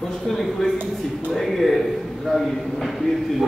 Poštovani koleginici kolege, dragi prijatelji,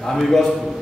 dame i gospodo,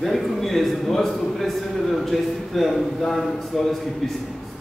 veliko mi je zadovoljstvo pre svega da čestitam dan slovenske pismenosti.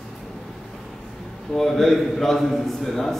To je veliki praznik za sve nas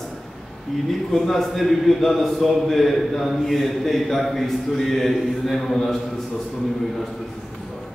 i niko od nas ne bi bio danas ovde da nije te i takve istorije i da nemamo na što da se oslonimo i na što da se zazove.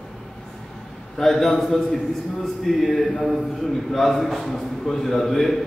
Taj dan slovenske pismenosti je danas državni praznik, što nas takođe raduje,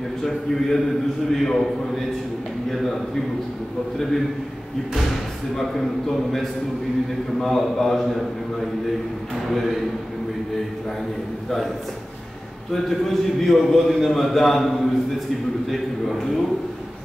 jer čak i u jednoj državi o kojoj neću jedan atribut da upotrebim, ipak se makar na tom mestu vidi neka mala pažnja prema ideji kulture i prema ideji trajnje i tradice. To je takođe bio godinama dan Univerzitetske biblioteke u Beogradu,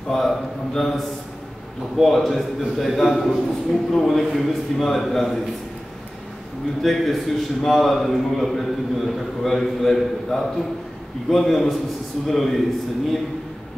pa vam danas do pola čestitam taj dan, pošto smo upravo u nekoj vrsti male tranzicije. Biblioteka je suviše mala da bi mogla prethoditi na tako veliki lepi datum, i godinama smo se sudarali sa njim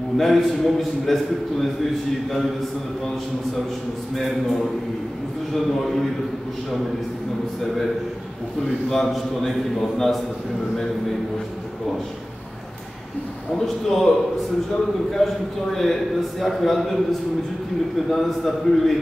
u najvećem mogućem respektu, ne znajući da li da se onda ponašamo savršeno smerno i uzdržano ili da pokušavamo da istiknemo sebe u prvi plan što nekima od nas, na primjer meni, ne možda tako loše. Ono što sam želeo da kažem to je da se jako radujem da smo međutim dakle, danas napravili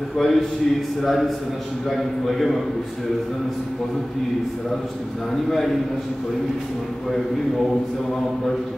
zahvaljujući saradnji sa našim dragim kolegama koji se danas upoznati sa različitim znanjima i našim koleginicama koje brinu o ovom celom malom projektu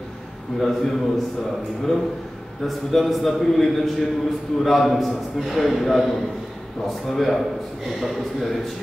koji razvijamo sa Liberom, da smo danas napravili znači, jednu vrstu radnog sastanka ili radnog proslave, ako se to tako smije reći,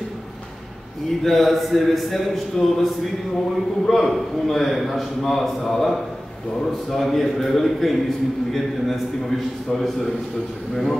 i da se veselim što vas vidim u ovolikom broju. Puno je naša mala sala, dobro, sala nije prevelika i mi smo inteligentni, ne stima više storica nego što očekujemo,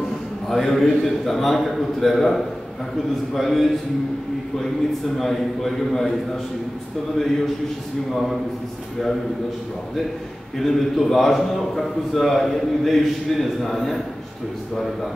ali evo vidite, taman kako treba, tako da zahvaljujući i koleginicama i kolegama iz naše ustanove i još više svima vama koji ste se prijavili i došli ovde, jer nam je to važno kako za jednu ideju širenja znanja, što je u stvari dan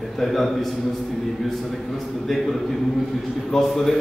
jer taj dan pismenosti nije bio sa neka vrsta dekorativne umetničke proslave,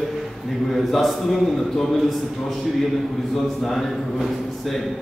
nego je zasnovan na tome da se proširi jedan horizont znanja koji vodi spasenje.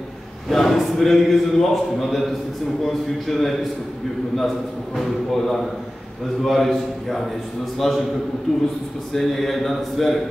Ja nisam religiozan uopšte, mada eto sticam okolnosti juče na episkop bio kod nas, kad smo proveli pola dana razgovarajući, ja neću da slažem kako u tu vrstu spasenja ja i danas verujem.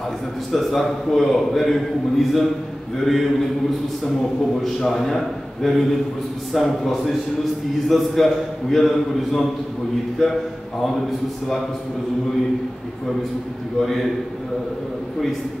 Ali znate šta, svako ko veruje u humanizam, veruje u neku vrstu samopoboljšanja, veruje u neku vrstu samoprosvećenosti i izlaska u jedan horizont boljitka, a onda bismo se lako sporazumeli i koje bismo kategorije uh, koristili.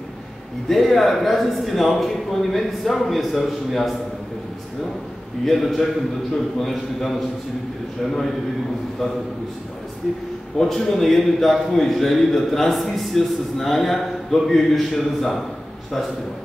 Ideja građanske nauke, koja ni meni samo nije savršeno jasna, da kažem iskreno, i jedno čekam da čujem po nešto i danas što će biti rečeno i da vidimo rezultate koji će dovesti, počeva na jednoj takvoj želji da transmisija saznanja dobije još jedan zamor. Šta ćete ovo?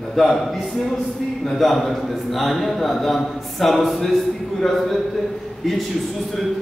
Na dan pismenosti, na dan dakle, znanja, na dan samosvesti koju razvijete, ići u susret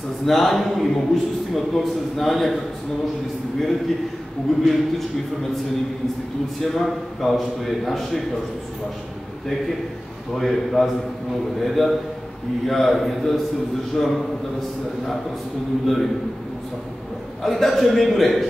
sa znanju i mogućnostima tog saznanja, kako se ne može distribuirati u bibliotečko-informacijalnim institucijama, kao što je naše, kao što su vaše biblioteke, to je praznik prvog reda i ja jedva da se uzdržavam da vas naprosto ne udavim u svakom projektu. Ali daću vam jednu reč.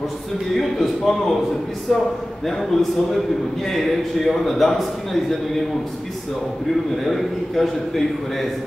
Pošto sam je jutro ponovo zapisao, ne mogu da se odlepim od nje i reče je ona Damaskina iz jednog njegovog spisa o prirodnoj religiji, kaže Peichoreza.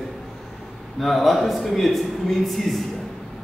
Na latinskom je ciklum incizija.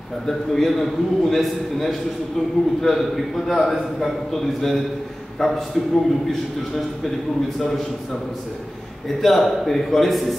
Kad dakle u jednom krugu unesete nešto što tom krugu treba da pripada, a ne znate kako to da izvedete, kako ćete u krugu da upišete još nešto kad je krug već savršen sam po sebi. E ta perihoresis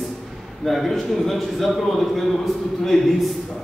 na grčkom znači zapravo dakle jednu vrstu tura jedinstva.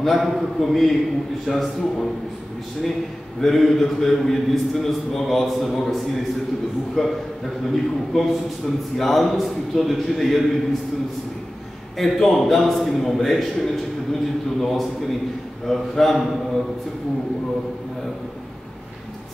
Onako kako mi u hrišćanstvu, oni koji su hrišćani, veruju dakle u jedinstvenost Boga Otca, Boga Sina i Svetoga Duha, dakle njihovu konsubstancijalnost i to da čine jednu jedinstvenu celinu. E tom damaskinovom rečju, znači kad uđete u novoslikani uh, hram, uh, crkvu uh,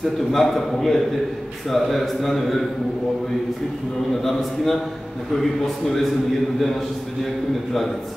Svetog Marka, pogledajte sa leve strane veliku ovaj, sliku Rovana Damaskina, na kojoj vi posebno vezani jedan deo naše srednjevekovne tradicije.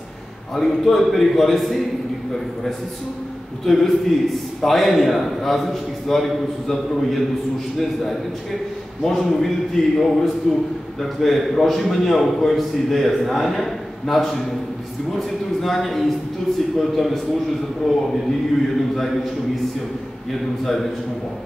Ali u toj perihoresi, ili perihoresisu, u toj vrsti spajanja različitih stvari koje su zapravo jednosušne, zajedničke, možemo videti ovu vrstu dakle, prožimanja u kojem se ideja znanja, način distribucije tog znanja i institucije koje tome služe zapravo objedinjuju jednom zajedničkom misijom, jednom zajedničkom volom.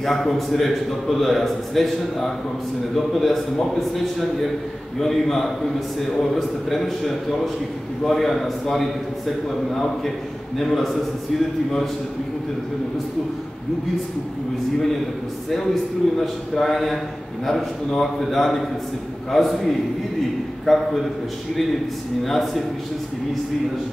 I ako vam se reč dopada, ja sam srećan, a ako vam se ne dopada, ja sam opet srećan, jer i onima kojima se ova vrsta prenošenja teoloških kategorija na stvari dakle, sekularne nauke ne mora sve se svideti, morat će da prihvate da jednu vrstu ljubinskog povezivanja da kroz celu istoriju naše trajanja i naročito na ovakve dane kad se pokazuje i vidi kako je dakle, širenje, diseminacija hrišćanske misli i naše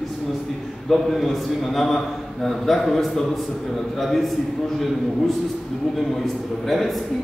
pismenosti doprinila svima nama da nam takva vrsta odnosa prema tradiciji pružuje mogućnost da budemo istorovremenski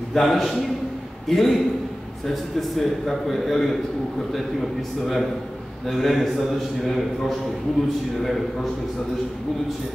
i današnji ili, sećate se kako je Eliot u kvartetima pisao vreme, da je vreme sadašnje, vreme prošlo i buduće, da je vreme prošlo i sadašnje i buduće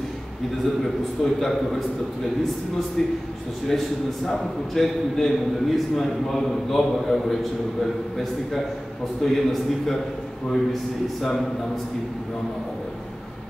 i da zapravo postoji takva vrsta jedinstvenosti, što će reći da na samom početku ideje modernizma i modernog doba, evo rečeno velikog pesnika, postoji jedna slika koju bi se i sam namenski veoma obavio.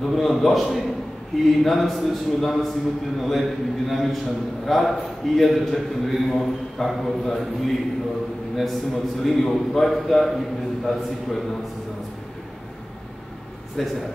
Dobro nam došli i nadam se da ćemo danas imati jedan lep i dinamičan rad i jedno čekam da vidimo kako da mi donesemo celini ovog projekta i prezentaciji koje danas za nas pripremimo. Srećan rad!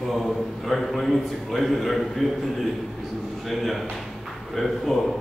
Hvala. dragi koleginici i kolege, dragi prijatelji iz udruženja Retlo,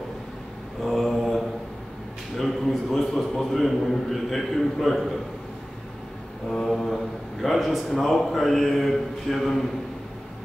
veliko mi zadovoljstvo vas pozdravim u ime biblioteke i projekta. Građanska nauka je jedan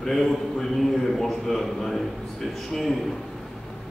prevod koji nije možda najsvećniji,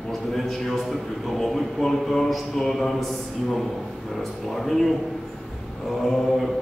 možda neće i ostati u tom obliku, ali to je ono što danas imamo na raspolaganju.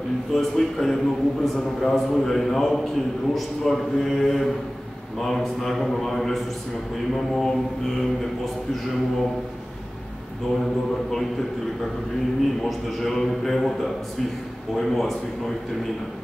I to je slika jednog ubrzanog razvoja i nauke i društva gde malim snagama, malim resursima koje imamo e, ne postižemo dovoljno dobar kvalitet ili kako bi mi možda želeli prevoda svih pojmova, svih novih termina. E,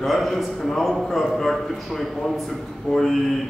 građanska nauka praktično je koncept koji e,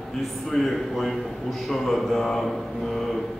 opisuje, koji pokušava da e,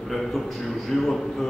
pretoči u život e,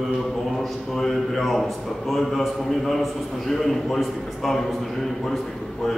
ono što je realnost, a to je da smo mi danas osnaživanjem korisnika, stalnim osnaživanjem korisnika koje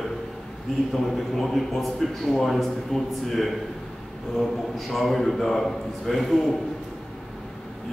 digitalne tehnologije podstiču, a institucije e, pokušavaju da izvedu,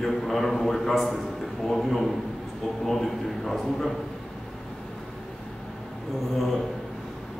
iako naravno ovo je kasne za tehnologijom potpuno objektivnih razloga.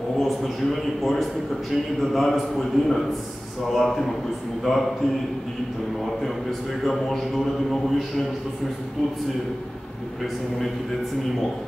Ovo osnaživanje korisnika čini da danas pojedinac sa alatima koji su mu dati, digitalnim alatima, pre svega može da uradi mnogo više nego što su institucije pre samo neki deceniji mogli.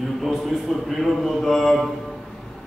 I u tom smislu je prirodno da,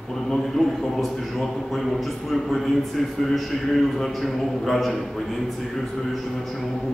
pored mnogih drugih oblasti života u kojima učestvuju, pojedinci sve više igraju značajnu ulogu građana, pojedinci igraju sve više značajnu ulogu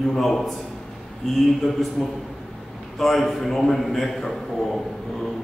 i u nauci. I da bismo taj fenomen nekako uh,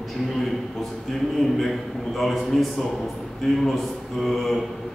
učinili pozitivnijim, nekako mu dali smisao, konstruktivnost, um,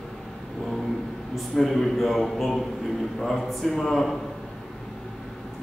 usmerili ga u produktivnim pravcima,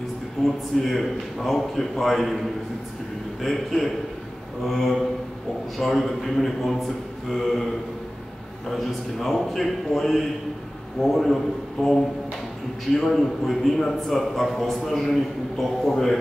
institucije nauke, pa i univerzitetske biblioteke, uh, pokušavaju da primene koncept uh, građanske nauke koji govori o tom uključivanju pojedinaca tako osnaženih u tokove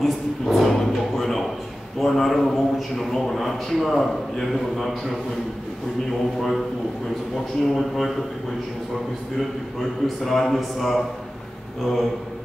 institucionalne tokove nauke. To je naravno moguće na mnogo načina. Jedan od načina kojim koji mi u ovom projektu, kojim započinjemo ovaj projekat i koji ćemo svako istirati u projektu je saradnja sa uh,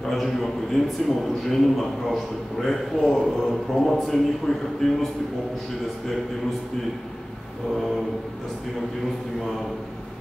građanima, pojedincima, udruženjima kao što je poreklo, uh, promocija njihovih aktivnosti, pokušaj da se te aktivnosti, uh, da se tim aktivnostima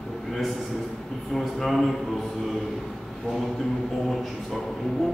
doprinese sa institucionalne strane kroz promotivnu pomoć i svako drugo.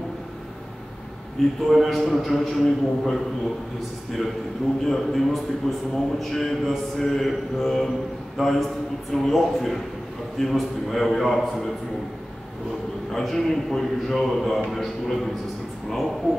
I to je nešto na čemu ćemo mi u projektu insistirati. Druge aktivnosti koje su moguće je da se da institucionalni okvir aktivnostima. Evo ja sam recimo građanin koji bi želeo da nešto uradim za srpsku nauku.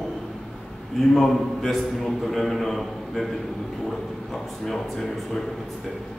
Imam 10 minuta vremena nedeljno da to uradim. Tako sam ja ocenio svoje kapacitete.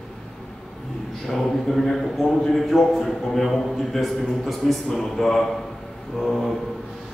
I želeo bih da mi neko ponudi neki okvir u kome ja mogu tih 10 minuta smisleno da uh,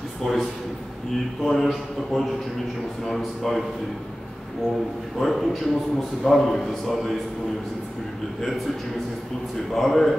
iskoristim. I to je nešto takođe čime ćemo se naravno se baviti u ovom projektu, čemu smo se bavili do sada isto u univerzitetskoj biblioteci, čime se institucije bave. E,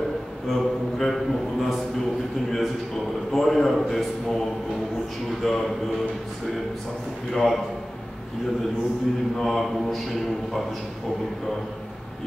konkretno, kod nas je bilo u pitanju jezička laboratorija, gde smo omogućili da e, se sakupi rad hiljada ljudi na unošenju patiških oblika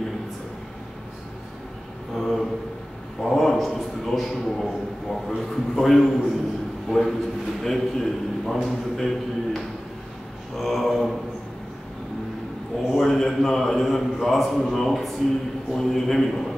imenica. E, hvala vam što ste došli u ovako velikom broju i iz biblioteke i van biblioteke. Uh, ovo je jedna, jedan razvoj u nauci koji je neminovan.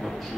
Znači,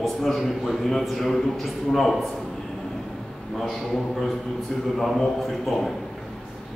osnaženi pojedinac želi da učestvuje u nauci i naša uloga institucija da damo okvir tome.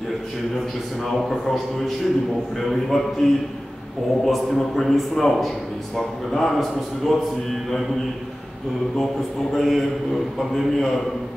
Jer će inače se nauka, kao što već vidimo, prelivati po oblastima koje nisu naučene. I svakoga dana smo svedoci najbolji dokaz toga je e, pandemija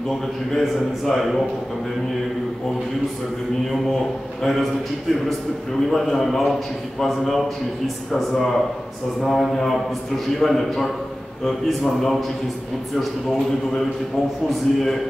događaj vezani za i oko pandemije COVID virusa, gde mi imamo najrazličitije vrste prilivanja naučnih i kvazi-naučnih iskaza, saznanja, istraživanja čak e, izvan naučnih institucija, što dovodi do velike konfuzije e,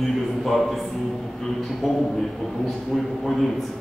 i rezultati su prilično pogubni po društvu i po pojedinci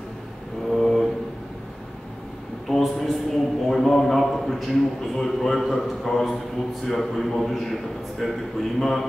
tom smislu, ovaj mali napad koji činimo kroz ovaj projekat kao institucija koja ima određene kapacitete koje ima, e,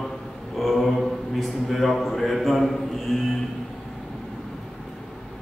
mislim da je jako vredan i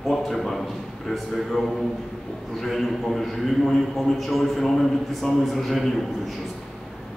potreban, pre svega u okruženju u kome živimo i u kome će ovaj fenomen biti samo izraženiji u budućnosti.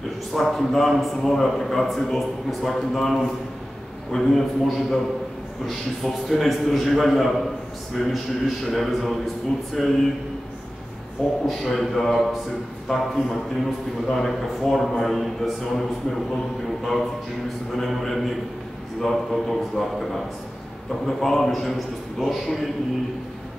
Jer svakim danom su nove aplikacije dostupne, svakim danom pojedinac može da vrši sobstvene istraživanja sve više i više nevezano od institucija i pokušaj da se takvim aktivnostima da neka forma i da se one usmere u produktivnom pravcu, čini mi se da nema vrednijeg zadatka od tog zadatka danas. Tako da hvala vam još jednom što ste došli i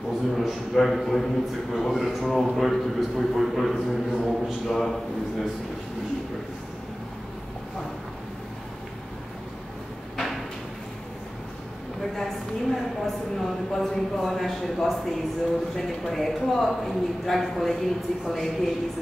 pozivam naše dragi koleginice koje vode računa ovom projektu i bez kojih ovaj projekat ne bi bio moguć da iznesu nešto više projekta. Dobar dan svima, posebno da pozdravim kao naše goste iz Udruženja Poreklo i dragi koleginici i kolege iz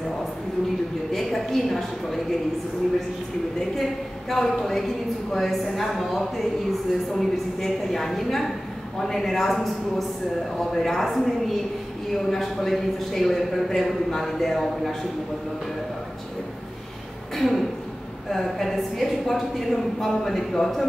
drugih biblioteka i naše kolege iz Univerzitetske biblioteke, kao i koleginicu koja je sa nama ovde iz sa Univerziteta Janjina. Ona je na Erasmus plus ove razmeni i naša koleginica Šejla je prevodi mali deo ove našeg uvodnog događaja. E, kada su ja ću početi jednom malom anegdotom,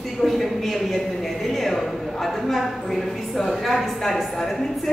stigao je mail jedne nedelje od Adama koji je napisao dragi stare saradnice,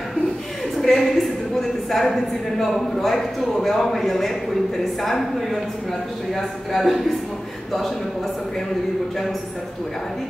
spremite se da budete saradnici na novom projektu, veoma je lepo i interesantno i onda smo Nataša i ja su tražili smo došli na posao, krenuli da vidimo čemu se sad tu radi.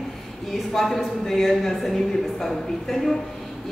I shvatili smo da je jedna zanimljiva stvar u pitanju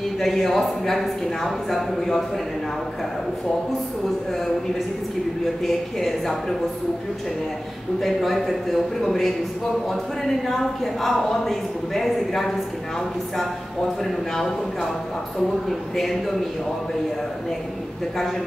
i da je osim građanske nauke zapravo i otvorena nauka u fokusu. E, univerzitetske biblioteke zapravo su uključene u taj projekat u prvom redu zbog otvorene nauke, a onda i zbog veze građanske nauke sa otvorenom naukom kao apsolutnim trendom i ovaj, ne, da kažem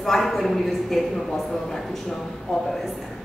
stvari koje na univerzitetima postalo praktično obavezne.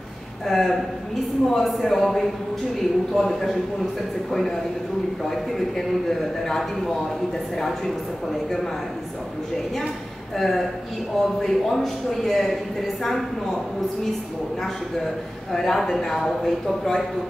Mi smo se ovaj, uključili u to, da kažem, puno srce koji na, i na drugim projektima i krenuli da, da radimo i da sarađujemo sa kolegama iz okruženja. E, I ovaj, ono što je interesantno u smislu našeg e, rada na ovaj, to projektu e,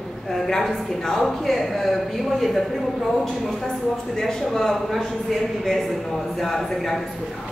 građanske nauke e, bilo je da prvo proučimo šta se uopšte dešava u našoj zemlji vezano za, za građansku nauku.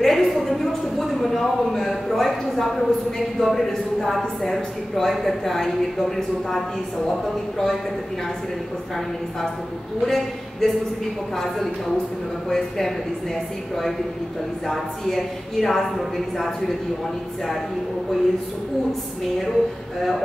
Preduslov da mi uopšte budemo na ovom e, projektu zapravo su neki dobri rezultati sa evropskih projekata i dobri rezultati sa lokalnih projekata finansiranih od strane Ministarstva kulture, gde smo se mi pokazali kao ustanova koja je spremna da iznese i projekte digitalizacije i razne organizacije radionica i koji su u smeru e,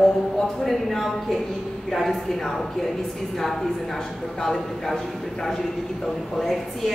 ovog otvorene nauke i građanske nauke. Vi svi znate i za naše portale pretražili, pretražili digitalne kolekcije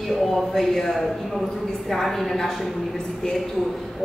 i ovaj, e, imamo s druge strane i na našem univerzitetu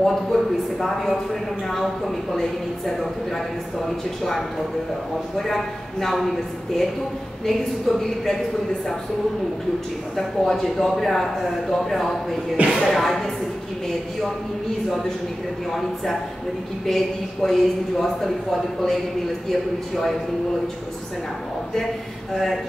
odbor koji se bavi otvorenom naukom i koleginica dr. Dragana Stolić je član tog e, odbora na univerzitetu. Negde su to bili preduslovi da se apsolutno uključimo. Takođe, dobra, e, dobra ovaj, saradnja sa Wikimedijom i niz održanih radionica na Wikipediji koje između ostalih vode kolege Mila Tijaković i Oja Trinulović koji su sa nama ovde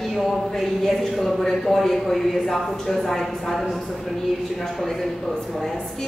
i ove, jezička laboratorija koju je započeo zajedno sa Adamom Sofronijevićem, naš kolega Nikola Smolenski,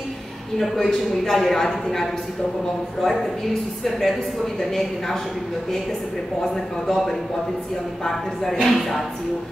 i na kojoj ćemo i dalje raditi, nadam se tokom ovog projekta, bili su sve preduslovi da negde naša biblioteka se prepozna kao dobar i potencijalni partner za realizaciju e,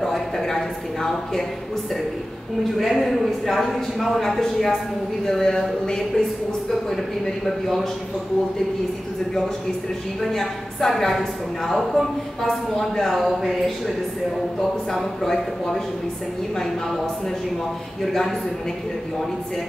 projekta građanske nauke u Srbiji. Umeđu vremenu, istražujući malo Nataša i ja smo uvidele lepa iskustva koje, na primjer, ima Biološki fakultet i Institut za biološke istraživanja sa građanskom naukom, pa smo onda ove, rešile da se u toku samog projekta povežemo i sa njima i malo osnažimo i organizujemo neke radionice e,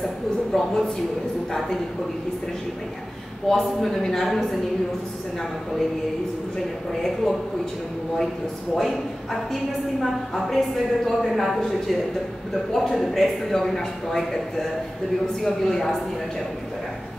sa, za promociju rezultata njihovih istraživanja. Posebno nam je naravno zanimljivo što su se nama kolege iz Udruženja Poreklo, koji će nam govoriti o svojim aktivnostima, a pre svega toga Nataša će da, da počne da predstavlja ovaj naš projekat, e, da bi vam svima bilo jasnije na čemu mi to radimo.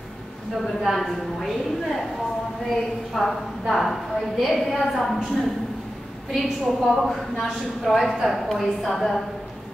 Dobar dan i moje ime. Ove, pa, da, ideja da ja započnem priču oko ovog našeg projekta koji sada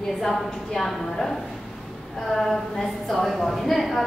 je započet januara, meseca ove godine. A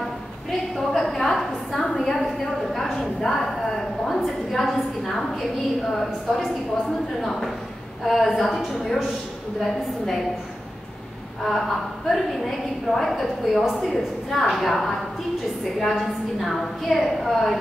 pre toga, kratko samo, ja bih htela da kažem da koncept građanske nauke mi istorijski posmatrano zatičemo još u 19. veku. A prvi neki projekat koji ostaje od traga, a tiče se građanske nauke,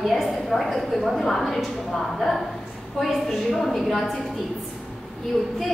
jeste projekat koji je vodila američka vlada, koja je istraživala migracije ptica. I u te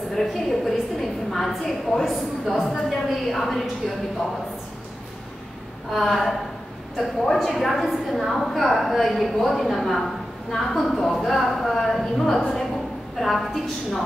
svrhe je koristila informacije koje su dostavljali američki ornitolozi. Takođe, građanska nauka je godinama nakon toga imala to neko praktično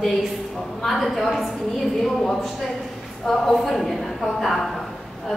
dejstvo, mada teorijski nije bilo uopšte oformljena kao takva.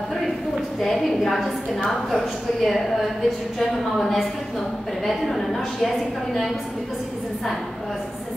Prvi put termin građanska nauka, što je već rečeno malo nespretno prevedeno na naš jezik, ali na engleskom je to citizen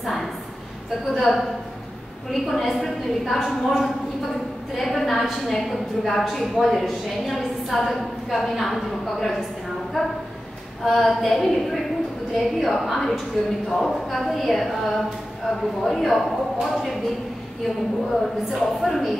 science. Tako da, koliko nespretno ili tačno, možda ipak treba naći neko drugačije i bolje rešenje, ali za sada ga mi navodimo kao građanska nauka. Termin je prvi put upotrebio američki ornitolog kada je govorio o potrebi da se oformi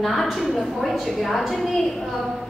način na koji će građani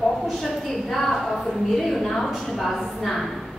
pokušati da formiraju naučne baze znanja.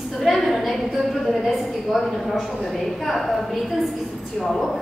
Istovremeno, nekako to je bilo 90. godina prošlog veka, britanski sociolog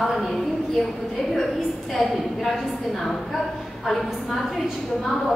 Alan Irving je upotrebio ist termin građanska nauka, ali posmatrajući ga malo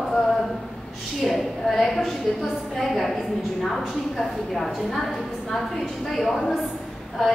šire, rekavši da je to sprega između naučnika i građana i posmatrajući taj odnos,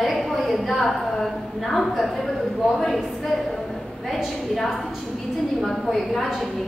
rekao je da nauka treba da odgovori sve većim i rastićim pitanjima koje građani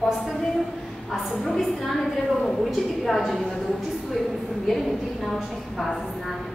postavljaju, a sa druge strane treba omogućiti građanima da učestvuju u informiranju tih naučnih baza znanja.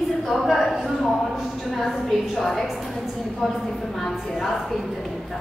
Iza toga imamo ono što ćemo ja sam pričao, eksponencijalni korist informacije, razvoj interneta,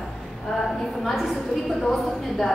informacije su toliko dostupne da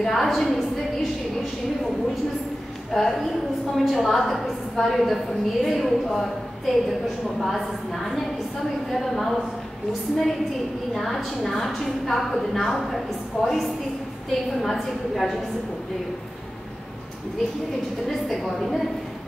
građani sve više i više imaju mogućnost i uz pomoć alata koji se stvaraju da formiraju te, da kažemo, baze znanja i samo ih treba malo usmeriti i naći način kako da nauka iskoristi te informacije koje građani sakupljaju. 2014. godine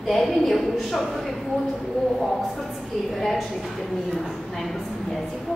termin je ušao prvi put u oksfordski rečnik termina na engleskom jeziku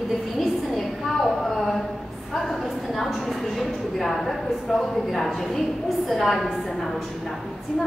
i definisan je kao svaka vrsta naučno-istraživačkog rada koji sprovode građani u saradnji sa naučnim radnicima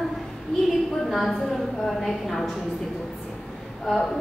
ili pod nadzorom neke naučne institucije. U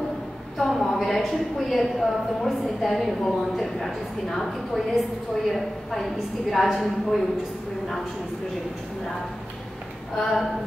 tom ovaj rečniku je formulisani termin volonter građanske nauke, to jest to je pa isti građan koji učestvuje u naučnom istraživačkom radu.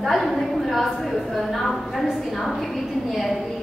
Dalje u nekom razvoju građanske nauke bitan je i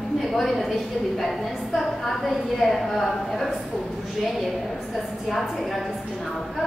bitna je godina 2015. kada je Evropsko udruženje, Evropska asocijacija građanske nauka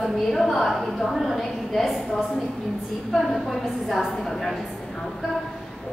formirala i donela nekih deset osnovnih principa na kojima se zasniva građanska nauka.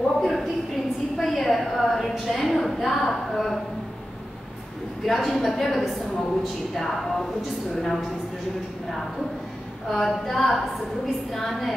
U okviru tih principa je rečeno da građanima treba da se omogući da učestvuju u naučnom istraživačkom radu, da sa druge strane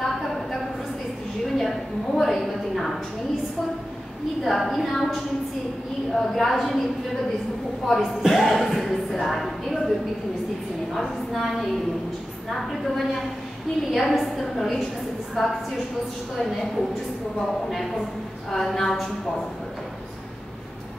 takav, takva vrsta istraživanja mora imati naučni ishod i da i naučnici i građani treba da izvuku koristi sa međusobne saradnje. Bilo bi u pitanju sticanje novih znanja ili mogućnost napredovanja ili jednostavno lična satisfakcija što, što je neko učestvovao u nekom naučnom pothvatu.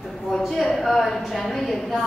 Takođe, rečeno je da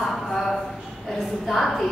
rezultati,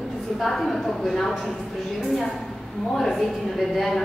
u rezultatima tog naučnog istraživanja mora biti navedeno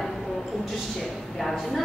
učešće građana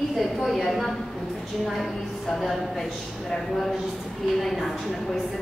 i da je to jedna utvrđena i sada već regularna disciplina i način na koji se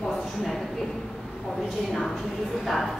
postižu nekakvi određeni naučni rezultati.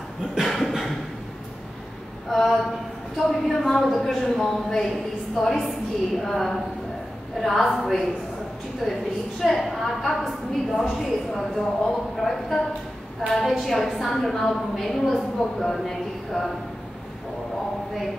To bi bio malo, da kažemo, ovaj, istorijski razvoj čitave priče, a kako smo mi došli do ovog projekta, već je Aleksandra malo pomenula zbog nekih ove,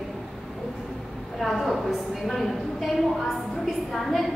radova koje smo imali na tu temu, a sa druge strane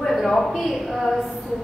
u Evropi su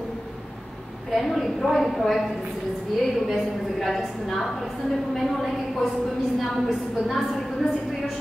krenuli brojni projekti da se razvijaju vezano za građansku nauku. Aleksandar je pomenula neke koje su koje mi znamo, koje su kod nas, ali kod nas je to još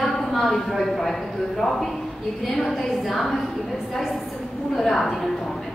jako mali broj projekata u Evropi je krenuo taj zamah i zaista se puno radi na tome.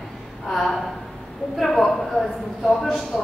Upravo zbog toga što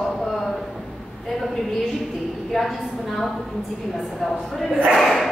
treba približiti i građansku nauku principima sada otvorene,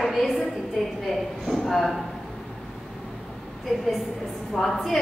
povezati te dve te dve situacije,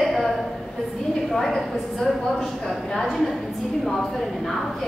razvijen je projekat koji se zove podrška građana principima otvorene nauke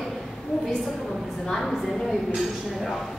u visokom obrazovanju u zemljama jugoistočne Evrope.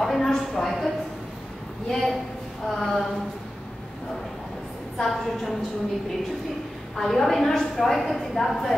Ovaj naš projekat je sadržaj o čemu ćemo mi pričati, ali ovaj naš projekat je dakle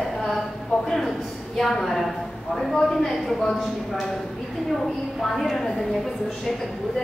pokrenut januara ove godine, trogodišnji projekat u pitanju i planirano da njegov završetak bude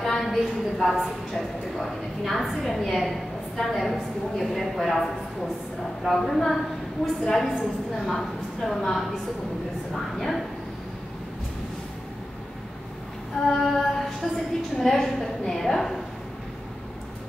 krajem 2024. godine. Finansiran je strane Evropske unije preko Erasmus Plus programa u saradnji sa ustanovama, ustanovama visokog obrazovanja. Što se tiče mreže partnera,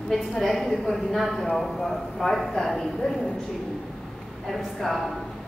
već smo rekli da je koordinator ovog projekta LIDER, znači Evropska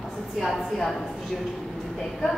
asocijacija istraživačkih biblioteka.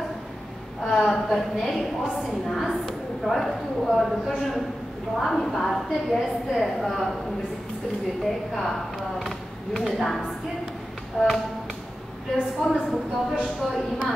Partneri, osim nas, u projektu, da kažem, glavni partner jeste Univerzitetska biblioteka Južne Danske, prevashodno zbog toga što ima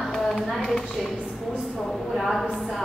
najveće iskustvo u radu sa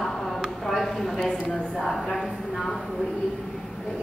projektima vezano za građansku nauku i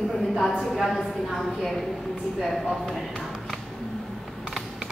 implementaciju građanske nauke u principe otvorene nauke.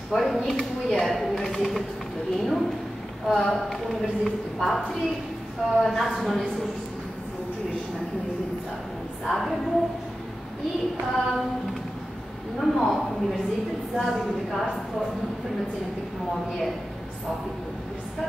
Pored njih tu je Univerzitet u Torinu, Univerzitet u Patriji, Nacionalna sveučilišna knjižnica u Zagrebu i imamo Univerzitet za bibliotekarstvo i informacijne tehnologije Sofie Turska.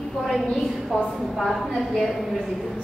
I pored njih poslednji partner je Univerzitet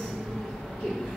Kipr.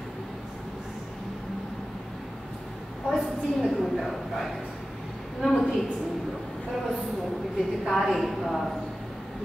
Koje su ciljne grupe ovog projekta? Imamo tri ciljne grupe. Prvo su bibliotekari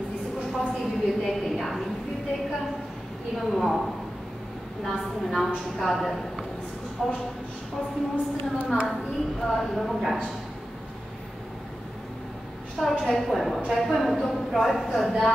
iz visokoškolskih biblioteka i javnih biblioteka. Imamo nastavno naučni kadar u visokoškolskim ustanovama i imamo građane. Šta očekujemo? Očekujemo u toku projekta da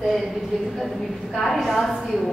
se bibliotekari razviju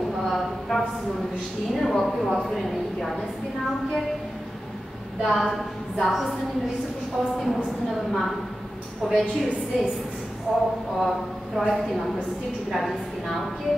profesionalne veštine u okviru otvorene i građanske nauke, da zaposleni na visokoškolskim ustanovama povećaju svest o, o projektima koje se tiču građanske nauke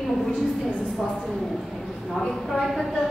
i mogućnostima za uspostavljanje nekih novih projekata,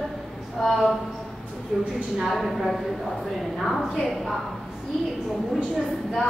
uključujući naravno projekte otvorene nauke, a i mogućnost da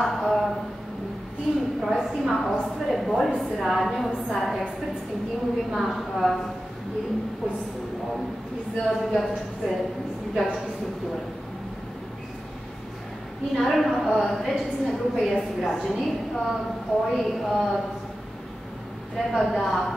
tim projektima ostvare bolju saradnju sa ekspertskim timovima iz bibliotečkih struktura. I naravno, treća ciljna grupa jesu građani koji treba da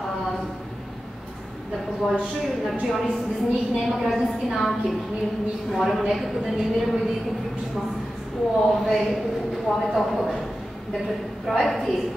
da poboljšaju, znači oni su, bez njih nema građanske nauke, mi njih moramo nekako da animiramo i da ih uključimo u ove, u, u ove tokove. Dakle, projekti uh,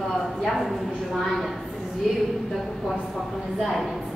javnog angažovanja se razvijaju da u korist lokalne zajednice.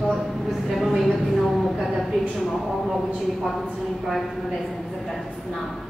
To uvijek trebamo imati na umu kada pričamo o mogućim i potencijalnim projektima vezanim za građansku nauku.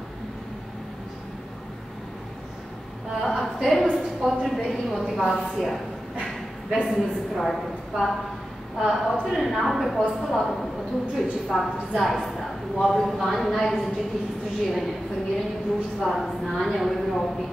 Aktivnost, potrebe i motivacija vezano za projekat. Pa, otvorena nauka je postala odlučujući faktor zaista u oblikovanju najrazličitijih istraživanja, formiranju društva, znanja u Evropi,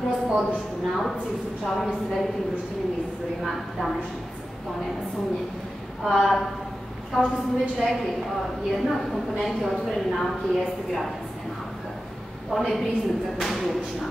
kroz podršku nauci i sučavanju sa velikim društvenim izazorima današnjice. To nema sumnje. Kao što smo već rekli, jedna od komponenti otvorene nauke jeste građanska nauka. Ona je priznata kao ključna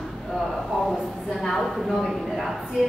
oblast za nauku nove generacije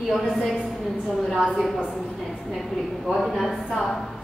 i ona se eksponencijalno razvija poslednjih nekoliko godina sa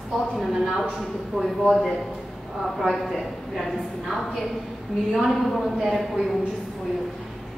stotinama naučnika koji vode projekte građanske nauke, milionima volontera koji učestvuju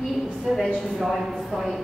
i u sve većem broju postoji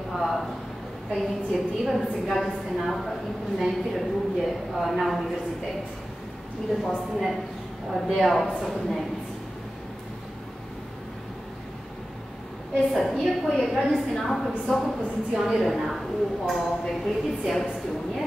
ta inicijativa da se građanska nauka implementira dublje na univerzitetu i da postane deo svakodnevnice. E sad, iako je građanska nauka visoko pozicionirana u ove, politici Evropske unije,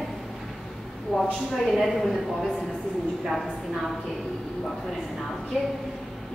uočiva je nedovoljna povezanost između građanske nauke i, i otvorene nauke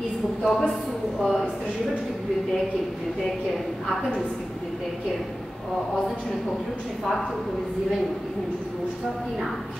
i zbog toga su uh, istraživačke biblioteke, biblioteke, akademske biblioteke uh, označene kao ključni faktor u povezivanju između društva i nauke.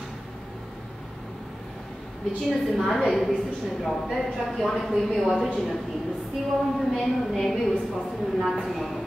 Većina zemalja jugoistočne Evrope, čak i one koje imaju određene aktivnosti u ovom domenu, nemaju uspostavljenu nacionalnu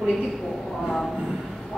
politiku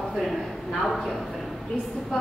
otvorene nauke, otvorenog pristupa,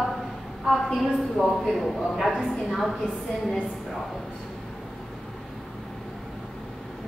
a aktivnosti u okviru građanske nauke se ne sprovode.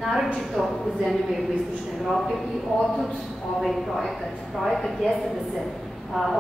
Naročito u zemljama jugoistočne Evrope i otud ovaj projekat. Projekat jeste da se,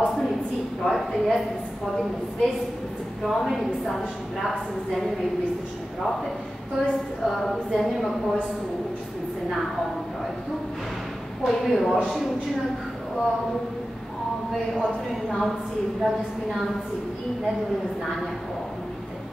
osnovni cilj projekta jeste da se podigne svest, promeni sadašnja praksa u zemljama jugoistočne Evrope, to jest u zemljama koje su učesnice na ovom projektu, koji imaju loši učinak u ovaj, otvorenoj nauci, građanskoj nauci i nedovoljno znanja o ovom pitanju.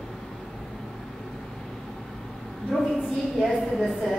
Drugi cilj jeste da se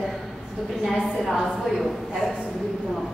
doprinese razvoju evropskog digitalnog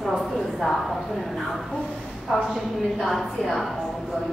prostora za otvorenu nauku, kao što je implementacija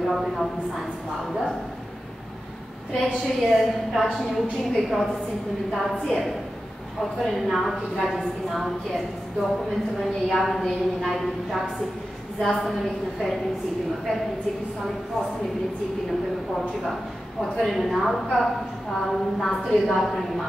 European Open Science Clouda. Treće je praćenje učinka i procesa implementacije otvorene nauke, građanske nauke, dokumentovanje i javno deljenje najboljih praksi zastavljenih na FAIR principima. FAIR principi su oni osnovni principi na kojima počiva otvorena nauka, nastavi od akronima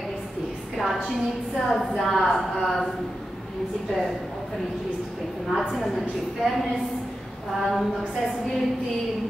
engleskih skraćenica za principe otvorenih pristupa informacijama, znači fairness, accessibility,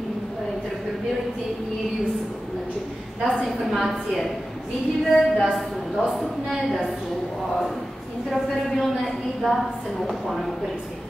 interoperability i reusable. Znači, da su informacije vidljive, da su dostupne, da su interoperabilne i da se mogu ponovno koristiti.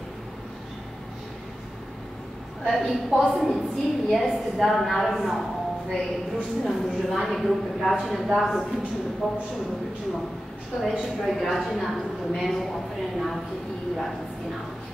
E, I poslednji cilj jeste da, naravno, ove, društveno udruževanje grupe građana da uključimo, da pokušamo da uključimo što veći broj građana u domenu otvorene nauke i građanske nauke.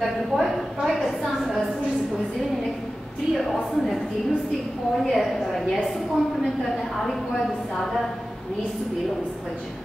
Dakle, projekat sam e, služi za povezivanje nekih tri osnovne aktivnosti koje e, jesu komplementarne, ali koje do sada nisu bile usklađene.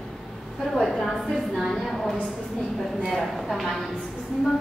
Prvo je transfer znanja od iskusnih partnera ka manje iskusnima.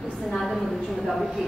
Tu se nadamo da ćemo dobiti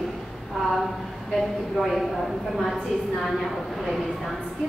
veliki broj a, informacije i znanja od kolega iz Danske.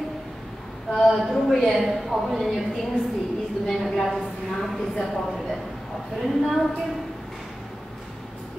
Drugo je obavljanje aktivnosti iz domena građanske nauke za potrebe otvorene nauke.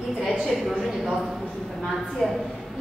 I treće je pružanje dostupnih informacija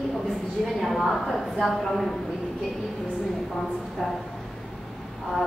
i obezbeđivanje alata za promenu politike i preuzimanje koncepta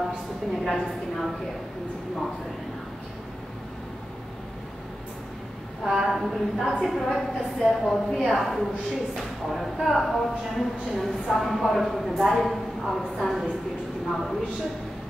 pristupanja građanske nauke u principima otvorene nauke. A, implementacija projekta se odvija u šest koraka, o čemu će nam svakom koraku da dalje Aleksandra ispričati malo više.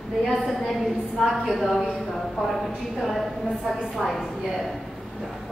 Da ja sad ne bih svaki od ovih koraka čitala, ima svaki slajd je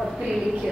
otprilike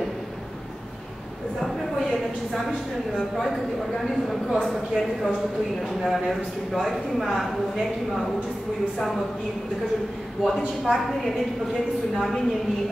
Zapravo je znači, zamišljen e, projekat je organizovan kroz pakete kao što to inače na, evropskim projektima. U nekima učestvuju samo i, da kažem, vodeći partneri, a neki paketi su namenjeni e,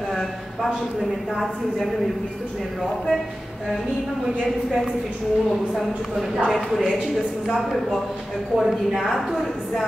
baš implementaciji u zemljama jugoistočne Evrope. E, mi imamo jednu specifičnu ulogu, samo ću to na da. početku reći, da smo zapravo koordinator za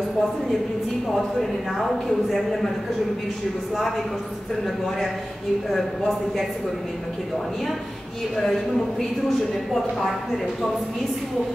uspostavljanje principa otvorene nauke u zemljama, da kažem, bivše Jugoslavije, kao što su Crna Gora i Bosna i Hercegovina i Makedonija i e, imamo pridružene podpartnere u tom smislu, e,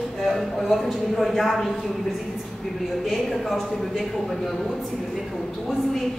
određeni broj javnih i univerzitetskih biblioteka, kao što je biblioteka u Banja Luci, biblioteka u Tuzli, e,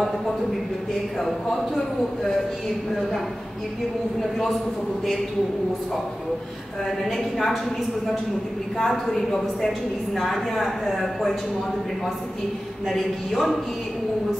onda potom biblioteka u Kotoru e, i, e, da, i, u, na Filosofskom fakultetu u Skoplju. E, na neki način mi smo znači multiplikatori mnogostečenih znanja e, koje ćemo onda prenositi na region i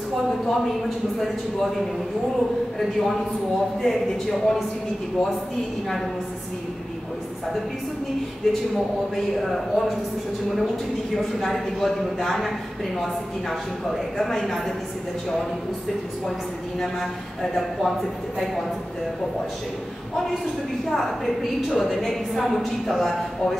shodno tome imat ćemo sledeće godine u julu radionicu ovde gde će oni svi biti gosti i nadamo se svi vi koji ste sada prisutni, gde ćemo ovaj, e, ono što, što ćemo naučiti još u narednih godinu dana prenositi našim kolegama i nadati se da će oni uspeti u svojim sredinama e, da koncept, taj koncept e, poboljšaju. Ono isto što bih ja prepričala, da ne bih samo čitala ove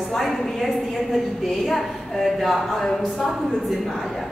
slajdovi, jeste jedna ideja da u svakoj od zemalja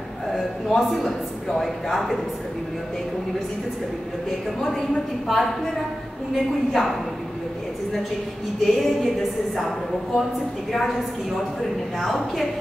nosilac projekta, akademska biblioteka, univerzitetska biblioteka, mora imati partnera u nekoj javnoj biblioteci. Znači, ideja je da se zapravo koncepti građanske i otvorene nauke e,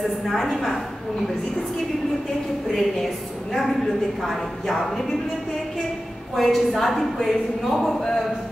sa znanjima univerzitetske biblioteke prenesu na bibliotekare javne biblioteke, koje će zatim, koje su mnogo e,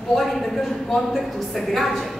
bolji, da kažem, kontaktu sa građanima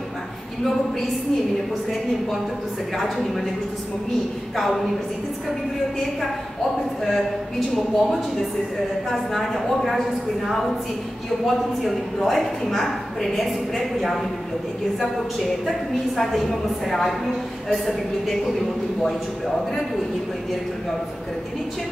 i mnogo prisnijem i neposrednijem kontaktu sa građanima nego što smo mi kao univerzitetska biblioteka, opet e, mi ćemo pomoći da se e, ta znanja o građanskoj nauci i o potencijalnim projektima prenesu preko javne biblioteke. Za početak, mi sada imamo saradnju e, sa bibliotekom Milutin Bojić u Beogradu i njihovim direktorom Jovicom Kratinićem,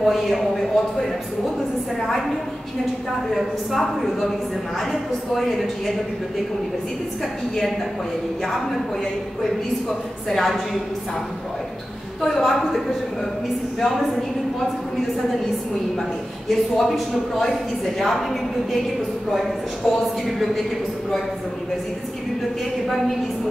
koji je ovaj, otvoren apsolutno za saradnju i znači ta, u svakoj od ovih zemalja postoje znači, jedna biblioteka univerzitetska i jedna koja je javna, koja, je, koja je blisko sarađuju u samom projektu. To je ovako, da kažem, e, mislim, veoma zanimljiv koncept koji mi do sada nismo imali, jer su obično projekti za javne biblioteke, pa su projekti za školske biblioteke, pa su projekti za univerzitetske biblioteke, bar mi nismo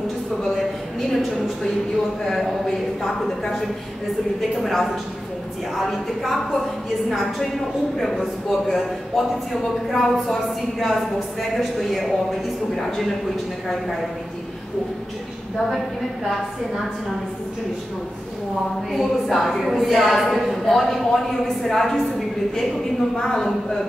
učestvovali ni na čemu što je bilo, e, ovaj, tako da kažem, za bibliotekama različitih funkcija, ali tekako je značajno upravo zbog e, potencijalnog crowdsourcinga, zbog svega što je ovaj, i zbog građana koji će na kraju krajeva biti uključeni. Dobar primer prakse je nacionalno sveučilišno u ove... U Zagrebu, jeste. Oni, oni ove sarađuju sa bibliotekom, jednom malom, e,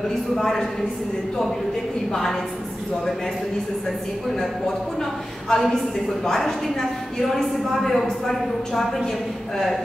blizu Varaždina, mislim da je to biblioteka Ivanec, zove mesto, nisam sad sigurna potpuno, ali mislim da je kod Varaždina, jer oni se bave u stvari proučavanjem, uh,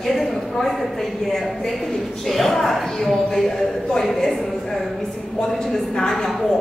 jedan od projekata je kretanje pčela i ovaj, uh, to je vezano, uh, mislim, određena znanja o,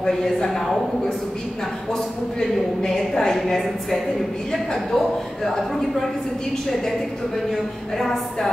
ovaj, za nauku koja su bitna o skupljanju meta i ne znam, cvetanju biljaka, do, a drugi projekat se tiče detektovanju rasta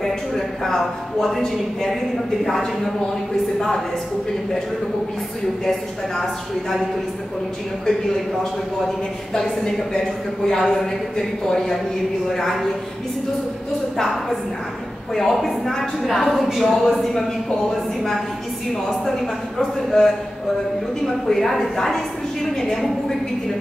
pečuraka u određenim periodima gde građani, oni koji se bave skupljanjem pečuraka, popisuju gde su šta rasšli, da li je to ista količina koja je bila i prošle godine, da li se neka pečurka pojavila na nekoj teritoriji, a nije bilo ranije. Mislim, to su, to su takva znanja koja opet znači mnogim biolozima, mikolozima i svim ostalima, prosto uh, uh, ljudima koji rade dalje istraživanje ne mogu uvek biti na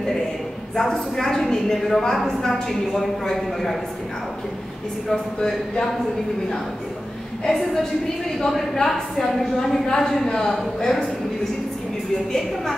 terenu. Zato su građani neverovatno značajni u ovim projektima građanske nauke. Mislim, prosto to je jako zanimljivo i navodilo. E sad, znači, primjeri dobre prakse, angažovanja građana u evropskim univerzitetskim bibliotekama,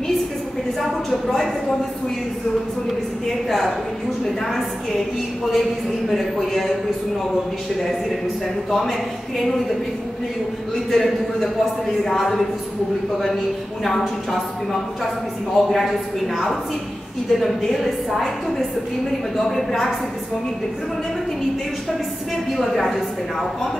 Mi, kad, smo, kad je započeo projekat, onda su iz, iz univerziteta Južne Danske i kolege iz Libera, koji, su mnogo više vezirani u svemu tome, krenuli da prikupljaju literaturu, da postavljaju radove koji su publikovani u naučnim časopisima, u časopisima o građanskoj nauci i da nam dele sajtove sa primerima dobre prakse gde smo mi, gde prvo nemate ni ideju šta bi sve bila građanska nauka, onda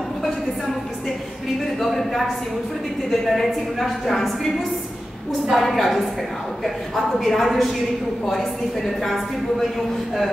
pođete samo kroz te primere dobre prakse i utvrdite da je na recimo naš transkribus u stvari građanska nauka. Ako bi radio širi krug korisnika na transkribovanju e,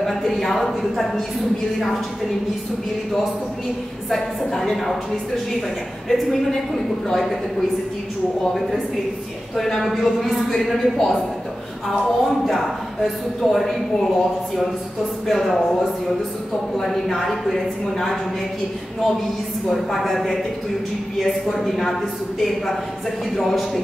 materijala koji do tad nisu bili raščitani, nisu bili dostupni za, za dalje naučne istraživanja. Recimo ima nekoliko projekata koji se tiču ove transkripcije. To je nama bilo blisko jer nam je poznato a onda su to ribolovci, onda su to speleolozi, onda su to planinari koji recimo nađu neki novi izvor pa ga detektuju GPS koordinate su te pa za hidrološka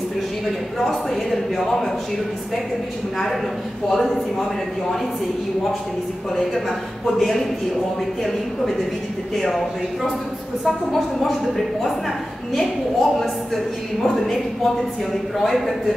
istraživanja. Prosto jedan veoma široki spektar. Mi ćemo naravno polaznicima ove radionice i uopšte nizi kolegama podeliti ove, te linkove da vidite te, ove, prosto svako možda može da prepozna neku oblast ili možda neki potencijalni projekat e,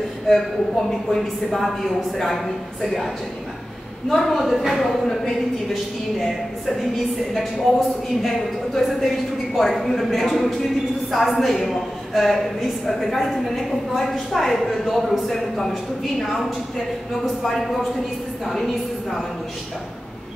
u kojim bi se bavio u saradnji sa građanima. Normalno da treba unaprediti veštine, sad i mi se, znači ovo su, i evo, to, to je sad taj već drugi korak, mi unapređujemo veštine tim što saznajemo. E, kad radite na nekom projektu, šta je dobro u svemu tome? Što vi naučite mnogo stvari koje uopšte niste znali, niste znala ništa.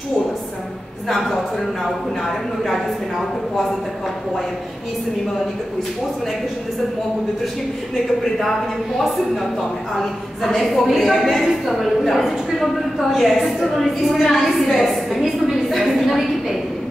Čula sam, znam za otvorenu nauku, naravno, građanska nauka je poznata kao pojam, nisam imala nikakvo iskustvo, ne kažem da sad mogu da držim neka predavanja posebno o tome, ali za neko vreme... Mi smo učestvovali u da. fizičkoj laboratoriji, učestvovali smo u svesni. Nismo bili svesni na Wikipediji.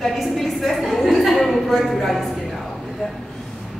Da, nismo bili svesni da učestvujemo u projektu građanske nauke. Da.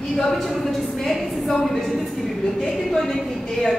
I dobit ćemo, znači, smernice za univerzitetske biblioteke, to je neka ideja,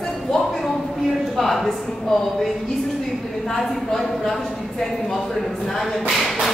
sad u okviru ovog PIR 2, gde smo ove, izveštaju implementaciji projekta u različitim centrima otvorenog znanja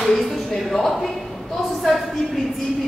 u istočnoj Evropi, to su sad ti principi,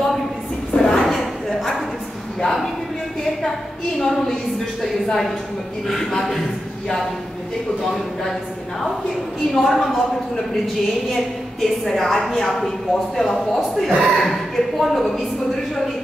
dobri principi saradnje uh, akademskih i javnih biblioteka i normalno izveštaj o zajedničkom aktivnostima akademskih i javnih biblioteka u domenu građanske nauke i normalno opet unapređenje te saradnje, ako i postojala, postojala, jer ponovo mi smo držali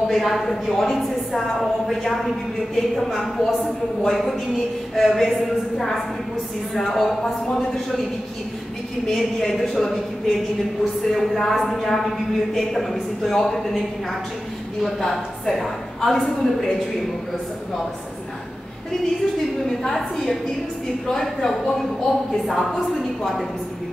ove radionice sa ove, javnim bibliotekama, posebno u Vojvodini, e, vezano za transkribus i za, o, pa smo onda držali Wiki, Wikimedia i držala Wikipedijne kurse u raznim javnim bibliotekama, mislim, to je opet na neki način bila ta saradnja. Ali sad unapređujemo kroz nova saznanja. Znači, izvršte implementacije i aktivnosti projekta u pogledu obuke zaposlenih u akademskim.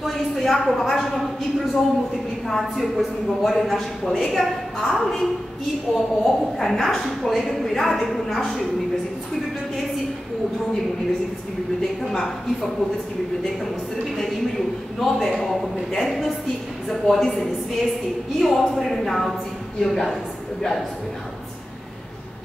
To je isto jako važno i kroz ovu multiplikaciju o kojoj smo govorili naših kolega, ali i o, obuka naših kolega koji rade u našoj univerzitetskoj biblioteci, u drugim univerzitetskim bibliotekama i fakultetskim bibliotekama u Srbiji, da imaju nove kompetentnosti za podizanje svesti i o otvorenoj nauci i o građanskoj nauci.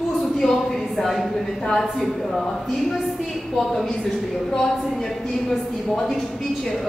Tu su ti okviri za implementaciju uh, aktivnosti, potom izveštaj o proceni aktivnosti, vodič, bit će uh,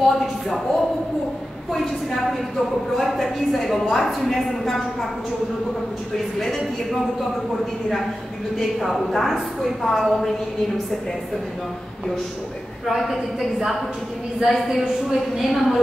vodič za obuku, koji će se napraviti toko projekta i za evaluaciju, ne znamo tačno kako će ovo drugo, kako će to izgledati, jer mnogo toga koordinira biblioteka u Danskoj, pa ovaj nije nam se predstavljeno još uvek. Projekat je tek započet i mi zaista još uvek nemamo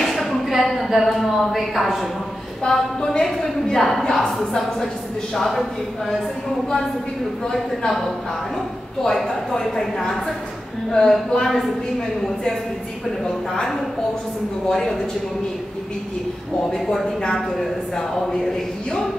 ništa konkretno da vam ove, kažemo. Pa to nekako je da. jasno samo šta će se dešavati. E, sad imamo plan za primjenu projekta na Balkanu, to je, ta, to je taj nacrt, mm -hmm. plana za primjenu CEOS principa na Balkanu, ovo što sam govorila da ćemo mi biti ove, koordinator za ovaj region, e,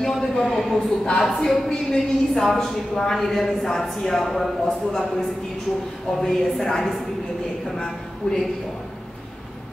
i onda govorimo o konsultaciji o primjeni i završni plan i realizacija poslova koje se tiču ove saradnje sa bibliotekama u regionu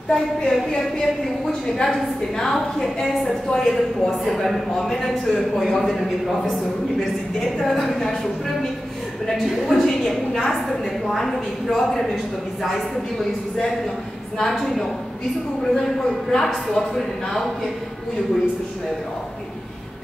taj PRP je uvođenje građanske nauke, e sad to je jedan poseban moment koji ovde nam je profesor univerziteta, naš upravnik, znači uvođenje u nastavne planove i programe, što bi zaista bilo izuzetno značajno visoko obrazovanje koje praksu otvorene nauke u jugoistočnoj Evropi.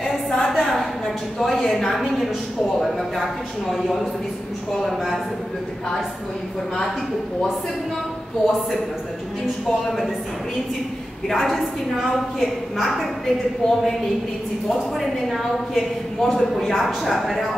E sada, znači to je namenjeno školama praktično i odnosno visokim školama za bibliotekarstvo i informatiku posebno, posebno, znači u tim školama da se i princip građanske nauke, makar ne da pomene i princip otvorene nauke, možda pojača,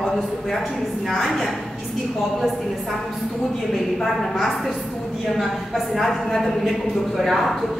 odnosno pojačaju znanja iz tih oblasti na samim studijama ili bar na master studijama, pa se nadam, nadam u nekom doktoratu e,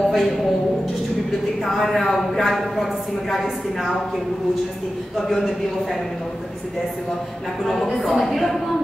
ovaj, o učešću bibliotekara u, grad, u procesima građanske nauke u budućnosti. To bi onda bilo fenomenalno kad bi se desilo nakon ovog projekta. Da se ne bilo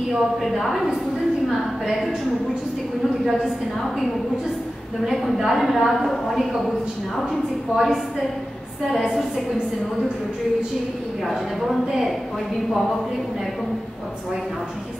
i o predavanju studentima pretraču mogućnosti koji nudi građanske nauke i mogućnost da u nekom daljem radu oni kao budući naučnici koriste sve resurse kojim se nude, uključujući i građane volontere, koji bi im pomogli u nekom od svojih naučnih istraživanja.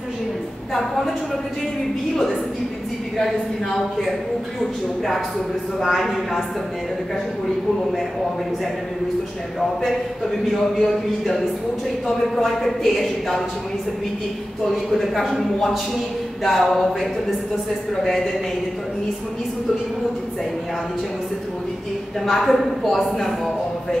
Da, konačno napređenje bi bilo da se ti principi građanske nauke uključe u praksu obrazovanja i nastavne, da kažem, kurikulume ovaj, u zemljama jugoistočne Evrope. To bi bio, bio idealni slučaj i tome projekat teži, da li ćemo mi sad biti toliko, da kažem, moćni, da, ovaj, to, da se to sve sprovede, ne ide, to, nismo, nismo toliko uticajni, ali ćemo se truditi da makar upoznamo ovaj,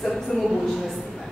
sa, sa mogućnostima.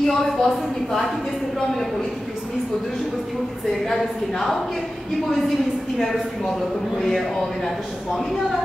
I ovaj poslednji paket jeste promjena politike smislu održivosti uticaja građanske nauke i povezivanje sa tim evropskim oblakom koje je ovaj, Nataša pominjala.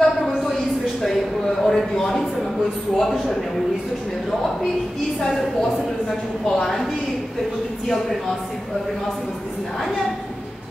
Zapravo to je izveštaj e, o radionicama koji su održane u istočnoj Evropi i sada posebno znači u Holandiji, to je potencijal prenosiv, prenosivosti znanja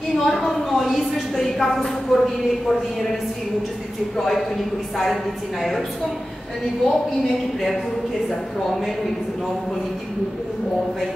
i normalno izveštaj kako su koordinirani, koordinirani svi učesnici u projektu, njihovi saradnici na evropskom nivou i neke preporuke za promenu ili za novu politiku u ovaj,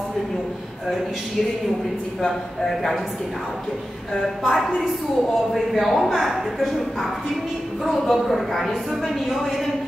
postavljanju i širenju principa e, građanske nauke. E, partneri su ovaj, veoma, da kažem, aktivni, vrlo dobro organizovani i ovo je jedan e,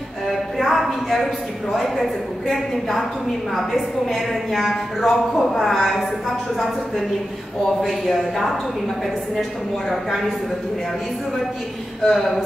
pravi evropski projekat sa konkretnim datumima, bez pomeranja, rokova, sa tačno zacrtanim ovaj, datumima kada se nešto mora organizovati i realizovati.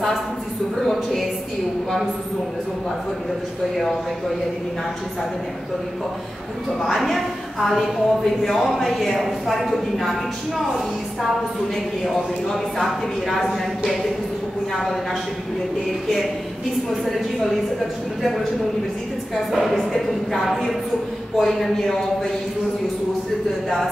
Sastanci su vrlo česti, uglavnom su Zoom Zoom platformi, zato što je ovaj, to jedini način, sada nema toliko putovanja, ali ovaj, veoma je u stvari to dinamično i stalno su neki ovaj, novi zahtevi i razne ankete koje su popunjavale naše biblioteke. Mi smo sarađivali, zato što nam treba još jedna univerzitetska sa univerzitetom u Kragujevcu, koji nam je ovaj, izlazio susret da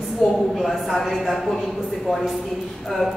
iz svog ugla sagleda koliko se koristi,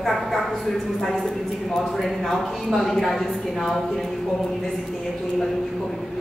kako, kako su recimo stanje sa principima otvorene nauke, imali građanske nauke na njihovom univerzitetu, imali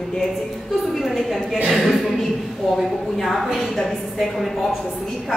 njihovi biblioteci. To su bile neke ankete koje smo mi ovaj, popunjavali da bi se stekla neka opšta slika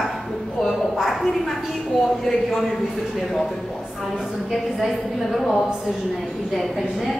o, o partnerima i o regionu Istočne Evrope posle. Ali su ankete zaista bile vrlo obsežne i detaljne,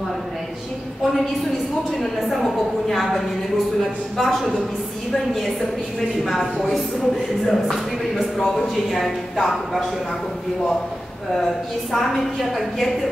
moram reći. One nisu ni slučajno na samo popunjavanje, nego su na baš na dopisivanje sa primjerima koji su, sa, sa primjerima sprovođenja, tako baš je onako bilo I same ti ankete,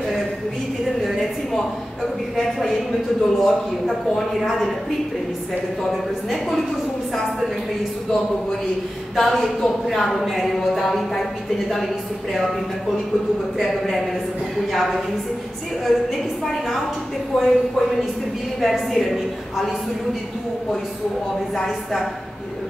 vidite jedan, recimo, kako bih rekla, jednu metodologiju, kako oni rade na pripremi svega toga, kroz nekoliko Zoom sastanaka i su dogovori, da li je to pravo merilo, da li taj pitanje, da li nisu preobimna, koliko dugo treba vremena za popunjavanje. Mislim, svi, neke stvari naučite koje, kojima niste bili verzirani, ali su ljudi tu koji su ove, ovaj, zaista,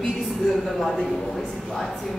vidi se da, da vladaju ovoj situaciju.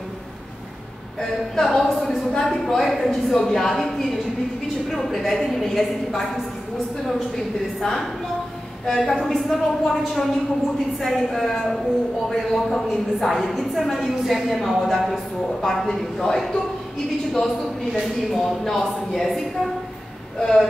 E, da, ovo su rezultati projekta, će se objaviti, znači biti, bit će prvo prevedeni na jezike partnerskih ustanova, što je interesantno, e, kako bi se normalno povećao njihov uticaj e, u ove lokalnim zajednicama i u zemljama odakle su partneri u projektu i bit će dostupni na timo na osam jezika,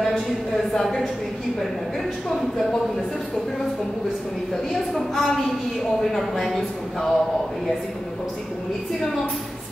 znači za Grčku i Kipar na grčkom, potom na srpskom, hrvatskom, bugarskom i italijanskom, ali i ovaj, na engleskom kao ovaj, jezikom na kom svi komuniciramo,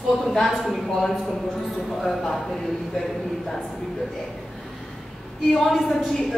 potom danskom i holandskom, pošto su partneri Liber i Danske biblioteke. I oni, znači, e,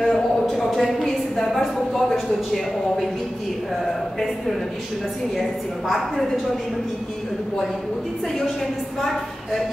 očekuje se da baš zbog toga što će ovaj, biti e, predstavljeno na više na svim jezicima partnera, da će onda imati i bolji utica. I još jedna stvar, e,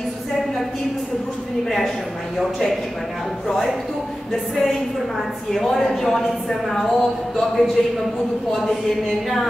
izuzetna aktivnost na društvenim mrežama je očekivana u projektu, da sve informacije o radionicama, o događajima budu podeljene na,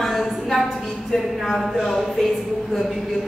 na Twitter, na Facebook,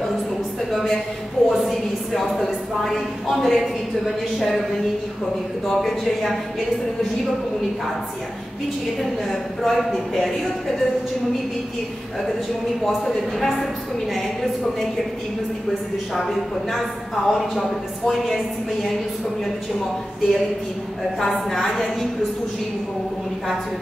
odnosno ustanove, pozivi i sve ostale stvari, onda retweetovanje, šerovanje njihovih događaja, jednostavno živa komunikacija. Biće jedan e, projektni period kada ćemo mi biti, e, kada ćemo mi postavljati na srpskom i na engleskom neke aktivnosti koje se dešavaju kod nas, a oni će opet na svojim jezicima i engleskom i onda ćemo deliti e, ta znanja i kroz tu živu komunikaciju na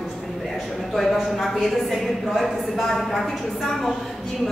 društvenim mrežama. To je baš onako jedan segment projekta se bavi praktično samo tim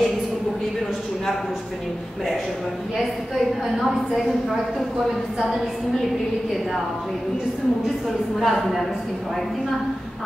medijskom pokrivenošću na društvenim mrežama. Jeste, to je novi segment projekta u kojem do sada nismo imali prilike da ovaj, učestvujemo, učestvovali smo u raznim evropskim projektima,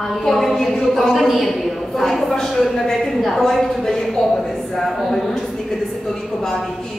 ali toga nije bilo, toga nije bilo. Toliko baš navedeno u da. projektu da je obaveza ovaj, mhm. učesnika da se toliko bavi i.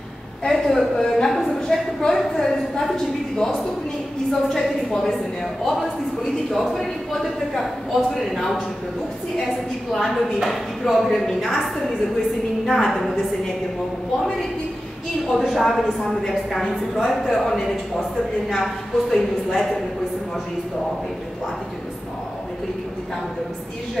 Eto, e, nakon završetka projekta rezultati će biti dostupni i za četiri povezane oblasti iz politike otvorenih podataka, otvorene naučne produkcije, e sad ti planovi i programi nastavni za koje se mi nadamo da se negde mogu pomeriti, i održavanje same web stranice projekta, ona je već postavljena, postoji newsletter na koji se može isto ovaj, pretplatiti, odnosno ovaj, kliknuti tamo da vam stiže,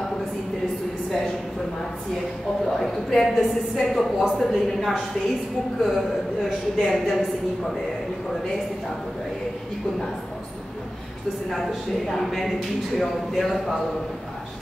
ako vas interesuju sveže informacije o projektu. Pre da se sve to postavlja i na naš Facebook, eh, del, deli se njihove, njihove vesti, tako da je i kod nas dostupno. Što se Nataše da. i mene tiče ovog dela, hvala vam na pažnju.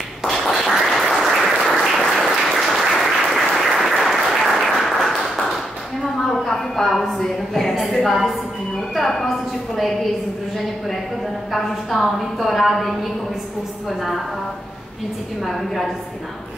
kafe pauzu, jedno 15-20 minuta, a posle će kolege iz Udruženja porekla da nam kažu šta oni to rade i njihovo iskustvo na a, principima građanske nauke.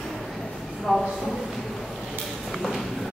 Hvala.